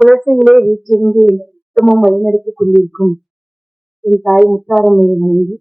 குலசைகளே வீற்றிருந்து சுத்தமும் வழிநடத்திக் கொண்டிருக்கும் என் தாய் முத்தாரம்மையை வணங்கி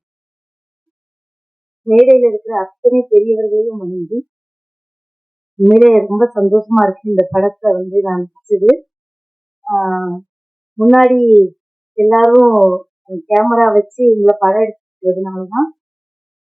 மேடையில் இருக்கிற அத்தனை பெரியவர்களையும் வணங்கி உண்மையிலே ரொம்ப சந்தோஷமா இருக்கு. இந்த படத்தை வந்து நான் நடிச்சது. முன்னாடி எல்லாரும் கேமரா வச்சு எங்களை படம் எடுத்துக்கிறதுனாலதான்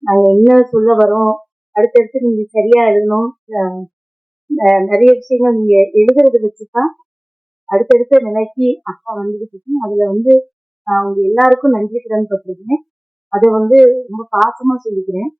நாங்கள் என்ன சொல்ல வரோம் அடுத்தடுத்து நீங்கள் சரியா எழுதணும் நிறைய விஷயங்கள் நீங்க எழுதுறத வச்சுதான் அடுத்தடுத்த நிலைக்கு அப்பா வந்துகிட்டு இருக்கு அதுல வந்து நான் அவங்க எல்லாருக்கும் நன்றி கடன் பட்டிருக்கேன் அதை வந்து ரொம்ப பாசமா சொல்லிக்கிறேன்.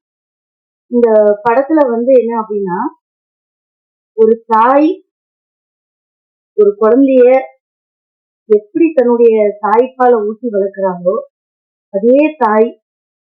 இந்த படத்துல வந்து என்ன அப்படின்னா ஒரு தாய் ஒரு குழந்தைய எப்படி தன்னுடைய தாய்ப்பாலை ஊட்டி வளர்க்குறாங்களோ அதே தாய்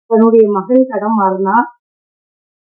தன்னுடைய மகன் கடன் மாறினா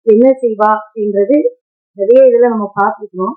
என்ன செய்வா அப்படின்றது நிறைய இதுல நம்ம பார்த்துருக்கோம்.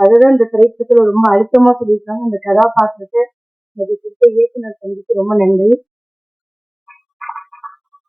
அதுதான் இந்த திரைப்படத்துல ரொம்ப அழுத்தமா சொல்லியிருக்காங்க. அந்த கதாபாத்திரத்தை அது கொடுத்த இயக்குனர் தம்பிக்கு ரொம்ப நன்றி.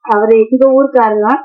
அவர் எங்க ஊருக்காரர் தான்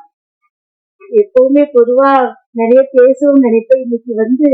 எப்பவுமே பொதுவா நிறைய பேசவும் நினைப்பேன். இன்னைக்கு வந்து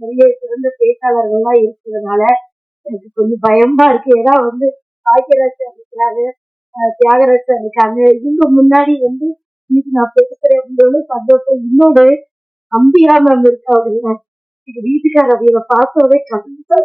நிறைய சிறந்த பேச்சாளர்கள்லாம் இருக்கிறதுனால எனக்கு கொஞ்சம் பயமா இருக்கு. ஏன்னா வந்து பாக்கியராஜர் இருக்கிறாரு அஹ் தியாகராஜர் இருக்காங்க. இவங்க முன்னாடி வந்து இன்னைக்கு நான் பேசுறேன். சந்தோஷம். இன்னொரு அம்பிகா மேம் இருக்கா அப்படின்னா எங்க வீட்டுக்கார அவியலை பார்த்தோடனே கண்டிப்பா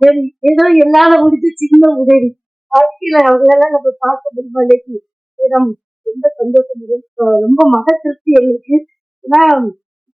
சரி ஏதோ என்னால முடிஞ்ச சின்ன உதவி. வாழ்க்கையில அவங்களெல்லாம் நம்ம பார்க்க முடியும் ரொம்ப சந்தோஷம். ரொம்ப மக திருப்தி எங்களுக்கு. ஏன்னா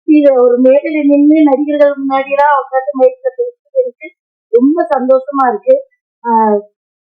இது ஒரு மேடையில நின்று நடிகர்கள் முன்னாடி எல்லாம் உட்காந்து மைக்ல பேசுறது எனக்கு ரொம்ப சந்தோஷமா இருக்கு. ஆஹ்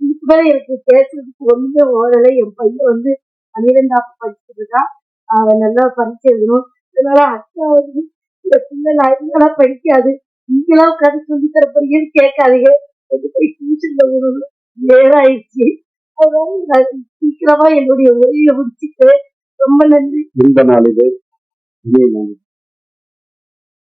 இதுக்குதான் எனக்கு பேசுறதுக்கு ஒண்ணுமே ஓரளவு என் பையன் வந்து பன்னிரெண்டாப்பு படிச்சுட்டு இருக்கான். அவன் நல்லா பரிசு எழுதணும். இதனால அக்கா வந்து இந்த பிள்ளை நான் படிக்காது? நீங்களா உட்காந்து சொல்லி தரப்பீங்கன்னு கேட்காதீங்க. கொண்டு போய் டியூஷன்ல விடணும். நேராயிடுச்சு ஆயிடுச்சு அதனால நான் சீக்கிரமா என்னுடைய உரையை முடிச்சுட்டு ரொம்ப நன்றி. இந்த நாளிலே இனிய நாள்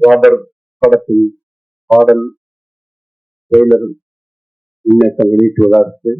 ராபர் படத்தின் பாடல் டெய்லர் முன்னேற்றம் வெளியிட்டுவதற்கு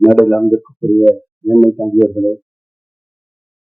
நடுவில் அமர்ந்திருக்கக்கூடிய எண்ணெய் தங்கியவர்களே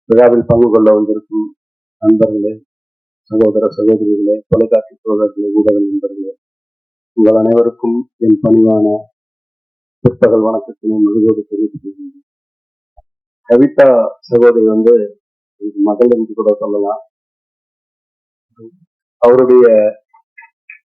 விழாவில் பங்கு கொள்ள வந்திருக்கும் நண்பர்களே சகோதர சகோதரிகளே தொலைக்காட்சி தோழர்களே ஊடக நண்பர்களே உங்கள் அனைவருக்கும் என் பணிவான பிற்பகல் வணக்கத்தினை மகிழ்வோடு தெரிவித்துக் கவிதா சகோதரி வந்து மகள் என்று கூட சொல்லலாம். அவருடைய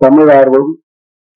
தமிழ் ஆர்வம்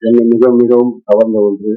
என்னை மிக மிகவும் கவர்ந்த ஒன்று.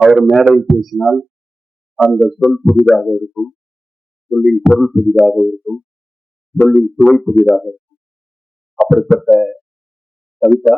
அவர் மேடையில் பேசினால் அந்த சொல் புதிதாக இருக்கும் சொல்லின் பொருள் புதிதாக இருக்கும் சொல்லின் சுவை புதிதாக இருக்கும். அப்படிப்பட்ட கவிதா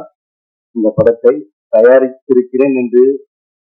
இந்த படத்தை தயாரித்திருக்கிறேன் என்று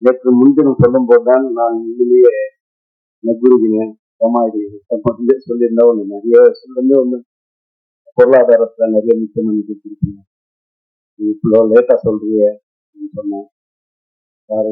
நேற்று முன்தினம் சொல்லும் போதுதான் நான் உண்மையிலேயே நகுருகினேன் சமாளி வந்து சொல்லியிருந்தா ஒன்று நிறைய சொல்லிருந்து ஒன்று பொருளாதாரத்துல நிறைய முக்கியம் கொடுத்துருக்கீங்க நீ இவ்வளோ லேட்டா சொல்றிய அப்படின்னு சொன்னேன். யாரு?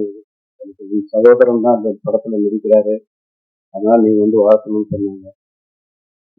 எனக்கு சகோதரன் தான் அந்த படத்துல இருக்கிறாரு அதனால நீ வந்து வாழ்த்தணும்னு சொன்னாங்க.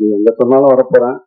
நீ எங்க சொன்னாலும் வரப்போறேன்.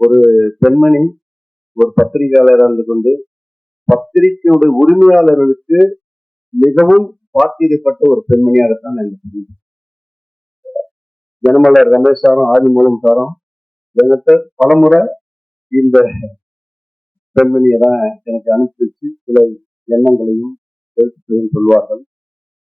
ஒரு பெண்மணி ஒரு பத்திரிகையாளராக இருந்து கொண்டு பத்திரிகையோட உரிமையாளர்களுக்கு மிகவும் பாத்திரப்பட்ட ஒரு பெண்மணியாகத்தான் நான் இந்த பெண்மணி ஜனமலர் ரமேஷ் சாரும் ஆதிமூலம் சாரும் என்கிட்ட பலமுறை இந்த பெண்மணியை தான் எனக்கு அனுப்பி வச்சு சில எண்ணங்களையும் எழுத்துக்களையும் சொல்வார்கள்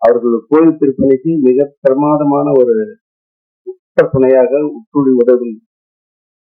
அவர்கள் கோயில் திருப்பணிக்கு மிக பிரமாதமான ஒரு உற்ற துணையாக உற்றுழி உதவி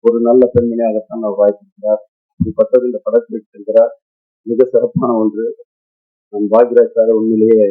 ஒரு நல்ல பெண்மணியாகத்தான் அவர் வாய்ப்பிருக்கிறார் இப்படிப்பட்டவர் இந்த படத்தில் செல்கிறார் மிக சிறப்பான ஒன்று. நான் பாக்யராஜ் உண்மையிலேயே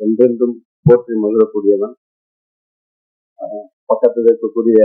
என்றென்றும் போற்றி மகிழக்கூடியவன். பக்கத்தில் இருக்கக்கூடிய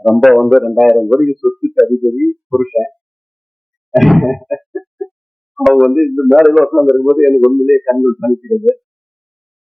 ரொம்ப வந்து ரெண்டாயிரம் கோடிக்கு சொத்துக்கு அதிபதி புருஷன். அவங்க வந்து இந்த மேடையில உட்கார்ந்து இருக்கும்போது எனக்கு உண்மையிலேயே கண்கள் தனிக்கிறது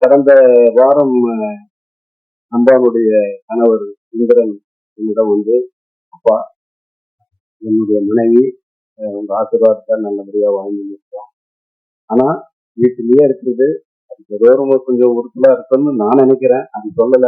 கடந்த வாரம் அம்பாவுடைய கணவர் இந்திரன் என்னிடம் வந்து அப்பா என்னுடைய மனைவி உங்கள் உங்க ஆசீர்வாதத்தை நல்லபடியா வாழ்ந்து இருக்கோம் ஆனா வீட்டிலேயே இருக்கிறது அதுக்கு ரோரமா கொஞ்சம் உறுத்தலா இருக்குன்னு நான் நினைக்கிறேன். அது சொல்லல.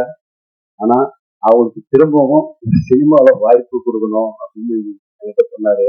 ஆனா அவளுக்கு திரும்பவும் சினிமாவில் வாய்ப்பு கொடுக்கணும் அப்படின்னு என்கிட்ட சொன்னாரு.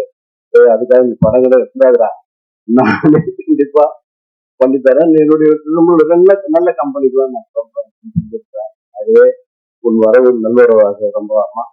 அதுக்காக நீ படங்களை எடுத்துடாதுடா. நான் கண்டிப்பா பண்ணித்தரேன் என்னுடைய நம்மளோட நல்ல நல்ல கம்பெனிக்கு தான் நான் சொல்றேன் அதுவே உன் வரவு நல்லுறவாக ரொம்ப அம்மா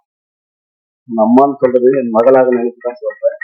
உன் அம்மான்னு சொல்றது என் மகளாக நினைச்சுதான் சொல்றேன்.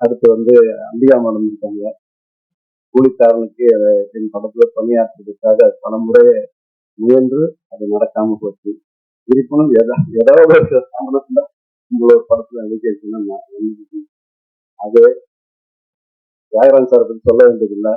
அடுத்து வந்து அம்பிகா மேடம் இருக்காங்க. கூலிக்காரனுக்கு அதை என் படத்துல பணியாற்றுறதுக்காக பல முறை முயன்று அது நடக்காம போச்சு. இருப்பினும் எதா ஏதாவது ஒரு சம்பளத்துல உங்களோட படத்துல நடிக்க நான் நினைக்கிறேன். அது தியாகராஜ் சார் பற்றி சொல்ல வேண்டியதில்லை.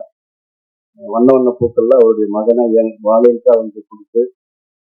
வண்ண வண்ண பூக்கள்ல அவருடைய மகனை என் வாழைக்கா வந்து கொடுத்து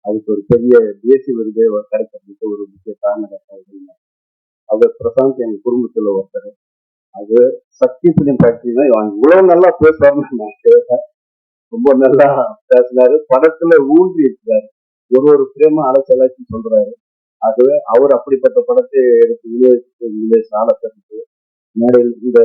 அதுக்கு ஒரு பெரிய தேசிய விருதே கிடைக்கிறதுக்கு ஒரு முக்கிய காரணம் அவர் பிரசாந்த் எங்கள் குடும்பத்துல ஒருத்தர். அது சக்தி பிலிம் ஃபேக்டரினா இவன் இவ்வளவு நல்லா பேசுவார்னு நான் கேட்டேன் ரொம்ப நல்லா பேசினாரு. படத்துல ஊன்றி இருக்கிறாரு. ஒரு ஒரு பிரேம அலசலாச்சு சொல்றாரு. அதுவே அவர் அப்படிப்பட்ட படத்தை எடுத்து விநியோகித்து சாலத்திற்கு மேடையில் இந்த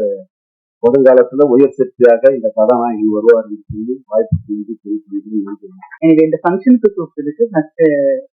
வருங்காலத்துல உயர் சக்தியாக இந்த கதாநாயகி வருவார் என்று சொல்லி வாய்ப்பு செஞ்சு எனக்கு இந்த ஃபங்க்ஷனுக்கு கூப்பிட்டதுக்கு ஃபர்ஸ்ட்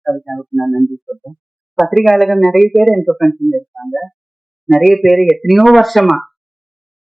கவிதாவுக்கு நான் நன்றி சொல்றேன். பத்திரிகையாளர்கள் நிறைய பேர் எனக்கு ஃப்ரெண்ட்ஸுங்க இருக்காங்க. நிறைய பேர் எத்தனையோ வருஷமா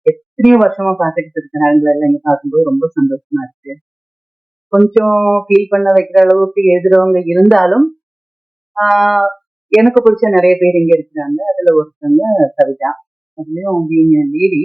எத்தனையோ வருஷமா பார்த்துக்கிட்டு இருக்கிறாங்க இங்க பார்க்கும்போது ரொம்ப சந்தோஷமா இருக்கு. கொஞ்சம் ஃபீல் பண்ண வைக்கிற அளவுக்கு எழுதுறவங்க இருந்தாலும் ஆஹ் எனக்கு பிடிச்ச நிறைய பேர் இங்க இருக்கிறாங்க. அதுல ஒருத்தவங்க கவிதா. அதுலயும் பீங் லேடி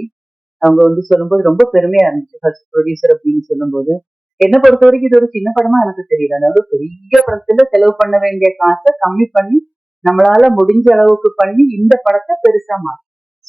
அவங்க வந்து சொல்லும்போது ரொம்ப பெருமையா இருந்துச்சு. ஃபர்ஸ்ட் ப்ரொடியூசர் அப்படின்னு சொல்லும்போது. என்ன பொறுத்த வரைக்கும் இது ஒரு சின்ன படமா எனக்கு தெரியல. அதாவது பெரிய படத்துல செலவு பண்ண வேண்டிய காசை கம்மி பண்ணி நம்மளால முடிஞ்ச அளவுக்கு பண்ணி இந்த படத்தை பெருசா மாறும்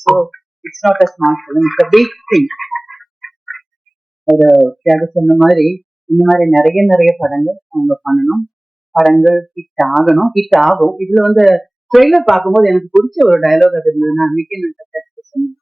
so it's not a smart film it's a big thing ஒரு தியாக சொன்ன மாதிரி இந்த மாதிரி நிறைய நிறைய படங்கள் அவங்க பண்ணணும். படங்கள் ஹிட் ஆகணும். ஹிட் ஆகும். இதுல வந்து ட்ரெய்லர் பார்க்கும்போது எனக்கு பிடிச்ச ஒரு டயலாக் அது இருந்தது நான் சொன்னேன்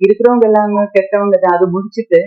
இருக்கிறவங்க எல்லாமே கெட்டவங்க தான். அது முடிச்சிட்டு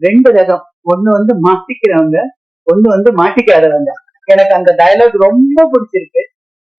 ரெண்டு ரகம். ஒண்ணு வந்து மாட்டிக்கிறவங்க ஒண்ணு வந்து மாட்டிக்காதவங்க. எனக்கு அந்த டயலாக் ரொம்ப பிடிச்சிருக்கு.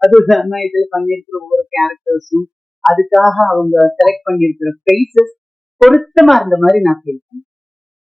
அது நம்ம இதுல பண்ணியிருக்கிற ஒவ்வொரு கேரக்டர்ஸும் அதுக்காக அவங்க செலக்ட் பண்ணியிருக்கிற ஃபேஸஸ் பொருத்தமா இருந்த மாதிரி நான் ஃபீல் பண்ணேன்.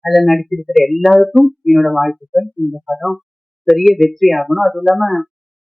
அதுல நடிச்சிருக்கிற எல்லாருக்கும் என்னோட வாழ்த்துக்கள். இந்த படம் பெரிய வெற்றி ஆகணும். அதுவும் இல்லாம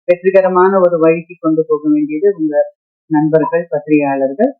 வெற்றிகரமான ஒரு வழிக்கு கொண்டு போக வேண்டியது உங்க நண்பர்கள் பத்திரிகையாளர்கள்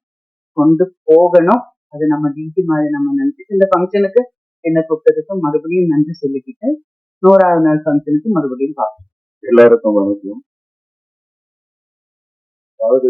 கொண்டு போகணும். அது நம்ம டியூட்டி மாதிரி நம்ம நினைச்சிட்டு இந்த ஃபங்க்ஷனுக்கு என்ன கூப்பிட்டதுக்கு மறுபடியும் நன்றி சொல்லிக்கிட்டு நூறாவது நாள் ஃபங்க்ஷனுக்கு மறுபடியும் பார்க்கணும் எல்லாருக்கும் வணக்கம். அதாவது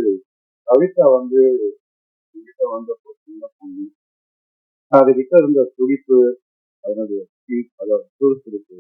கவிதா வந்து என்கிட்ட வந்த சின்ன பொண்ணு. அதுகிட்ட இருந்த துடிப்பு அதனுடைய speed, அதோட சுறுசுறுப்பு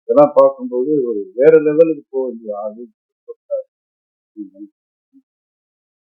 இதெல்லாம் பார்க்கும்போது ஒரு வேற லெவலுக்கு போக வேண்டிய ஆளு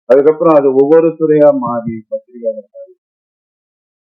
அதுக்கப்புறம் அது ஒவ்வொரு துறையா மாறி பத்திரிகையாளராகி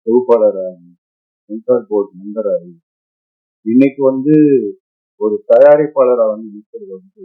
தொகுப்பாளராகி சென்சார் போர்டு மெம்பராக இன்னைக்கு வந்து ஒரு தயாரிப்பாளராக வந்து இருக்கிறது வந்து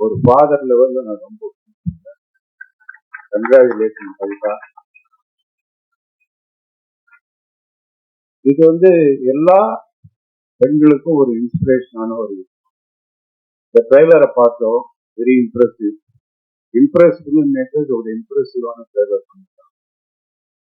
ஒரு ஃபாதர் லெவல்ல நான் ரொம்ப கங்க்ராச்சுலேஷன் கவிதா இது வந்து எல்லா பெண்களுக்கும் ஒரு இன்ஸ்பிரேஷனான ஒரு விஷயம் இந்த ட்ரெய்லரை பார்த்தோம் வெரி இம்ப்ரெசிவ் இம்ப்ரெசிவ்னு மேக்கர்ஸ் ஒரு இம்ப்ரெசிவான ட்ரெய்லர்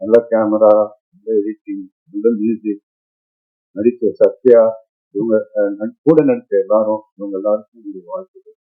நல்ல கேமரா நல்ல எடிட்டிங் நல்ல மியூசிக் நடித்த சத்யா இவங்க கூட நடித்த எல்லாரும் இவங்க எல்லாருக்கும் என்னுடைய வாழ்த்துக்கள்.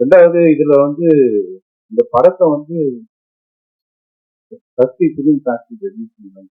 ரெண்டாவது இதுல வந்து இந்த படத்தை வந்து சக்தி பிலிம் ஃபேக்டரி ரிலீஸ் பண்ணாங்க.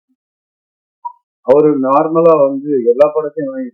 அவர் நார்மலா வந்து எல்லா படத்தையும் வாங்கி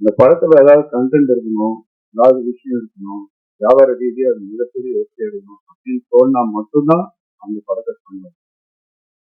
இந்த படத்துல ஏதாவது கண்டென்ட் இருக்கணும் ஏதாவது விஷயம் இருக்கணும் வியாபார ரீதியா அது மிகப்பெரிய வெற்றி அடையணும் அப்படின்னு தோணுனா மட்டும்தான் அந்த படத்தை பண்ணுவார்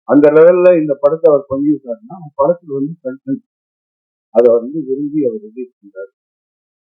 அந்த லெவல்ல இந்த படத்தை அவர் பண்ணியிருக்காருன்னா அந்த படத்துல வந்து கண்டென்ட் அதை வந்து விரும்பி அவர் ரிலீஸ் பண்றாரு.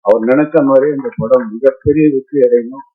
அவர் நினைச்ச மாதிரி இந்த படம் மிகப்பெரிய வெற்றி அடையணும்.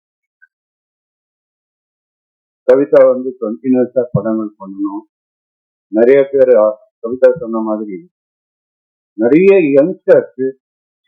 கவிதா வந்து கண்டினியூஸா படங்கள் பண்ணணும். நிறைய பேர் கவிதா சொன்ன மாதிரி நிறைய யங்ஸ்டர்ஸ்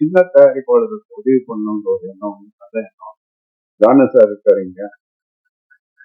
சின்ன தயாரிப்பாளர்களுக்கு உதவி பண்ணணுன்ற ஒரு எண்ணம் வந்து நல்ல எண்ணம். ஜான சார் இருக்காருங்க.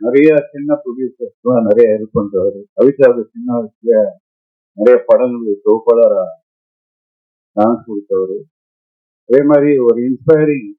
நிறைய சின்ன ப்ரொடியூசர்ஸ்லாம் நிறைய ஹெல்ப் பண்றவர் கவிதாவுக்கு சின்ன வயசுல நிறைய படங்களுக்கு தொகுப்பாளரா டான்ஸ் கொடுத்தவர். அதே மாதிரி ஒரு இன்ஸ்பைரிங்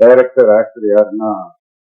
டைரக்டர் ஆக்டர் யாருன்னா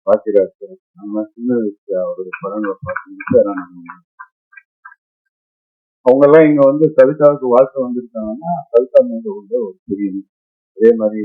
பாக்கியராஜ் சார். நம்ம சின்ன வயசுல அவருடைய படங்களை பார்த்து inspire ஆனவங்க. அவங்க எல்லாம் இங்க வந்து கவிதாவுக்கு வாழ்க்கை வந்திருக்காங்கன்னா கவிதா மேல உள்ள ஒரு பெரிய அதே மாதிரி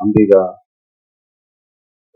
அம்பிகா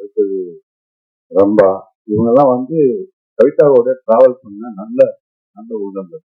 அடுத்தது ரம்பா. இவங்கெல்லாம் வந்து கவிதாவோட டிராவல் பண்ண நல்ல நல்ல உள்ளங்கள்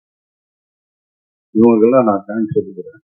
இவங்களுக்கெல்லாம் நான் தேங்க்ஸ் சொல்லிக்கிறேன்.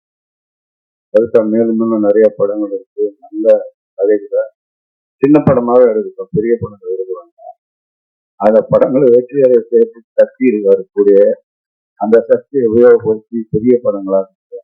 கவிதா மேலும் மேலும் நிறைய படங்கள் இருக்கு. நல்ல கதைகளை. சின்ன படமாக எடுக்கட்டும் பெரிய படங்கள் எடுக்க அந்த படங்களை வெற்றியடை சேர்த்து சக்தி இருக்கக்கூடிய அந்த சக்தியை உபயோகப்படுத்தி பெரிய படங்களா இருக்கு.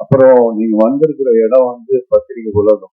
அப்புறம் நீங்க வந்திருக்கிற இடம் வந்து பத்திரிகை உலகம்.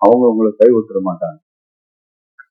அவங்க உங்களை கை மாட்டாங்க.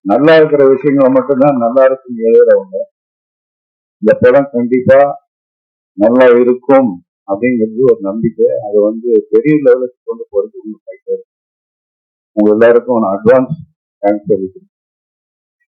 நல்லா இருக்கிற விஷயங்களை மட்டும்தான் நல்லா இருக்குன்னு எழுதுறவங்க இந்த படம் கண்டிப்பா நல்லா இருக்கும் அப்படிங்கிறது ஒரு நம்பிக்கை. அதை வந்து பெரிய லெவலுக்கு கொண்டு போறது உங்க கையில இருக்கு உங்க எல்லாருக்கும் நான் அட்வான்ஸ் தேங்க்ஸ் சொல்லிக்கிறேன்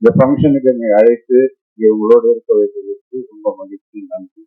இந்த ஃபங்க்ஷனுக்கு என்னை அழைத்து இங்கே உங்களோட இருக்க வைத்ததற்கு ரொம்ப மகிழ்ச்சி நன்றி.